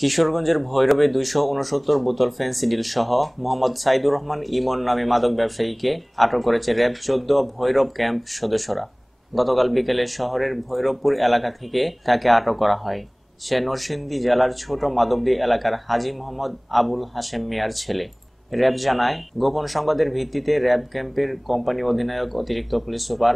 কিশোরগঞ্জের ভৈরবে দুইশো উনসত্তর বোতল ফেন্সিডিল সহ মোহাম্মদ সাইদুর রহমান ইমন নামে মাদক ব্যবসায়ীকে আটক করেছে র্যাব চোদ্দ ভৈরব ক্যাম্প সদস্যরা। গতকাল বিকেলে শহরের ভৈরবপুর এলাকা থেকে তাকে আটক করা হয়। সে নরসিংদী জেলার ছোট মাধবদী এলাকার হাজি মোহাম্মদ আবুল হাশেম মিয়ার ছেলে। র্যাব জানায়, গোপন সংবাদের ভিত্তিতে র্যাব ক্যাম্পের কোম্পানি অধিনায়ক অতিরিক্ত পুলিশ সুপার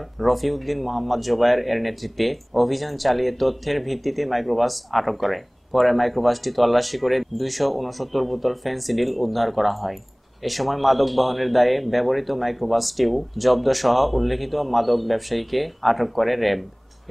রফিউদ্দিন মোহাম্মদ জোবায়ের এর নেতৃত্বে অভিযান চালিয়ে তথ্যের ভিত্তিতে মাইক্রোবাস আটক করে। পরে মাইক্রোবাসটি তল্লাশি করে দুইশো উনসত্তর বোতল ফেন্সিডিল উদ্ধার করা হয়। এ সময় মাদক বহনের দায়ে ব্যবহৃত মাইক্রোবাসটিও জব্দ সহ উল্লেখিত মাদক ব্যবসায়ীকে আটক করে র্যাব।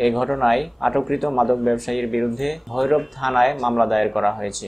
এ ঘটনায় আটককৃত মাদক ব্যবসায়ীর বিরুদ্ধে ভৈরব থানায় মামলা দায়ের করা হয়েছে।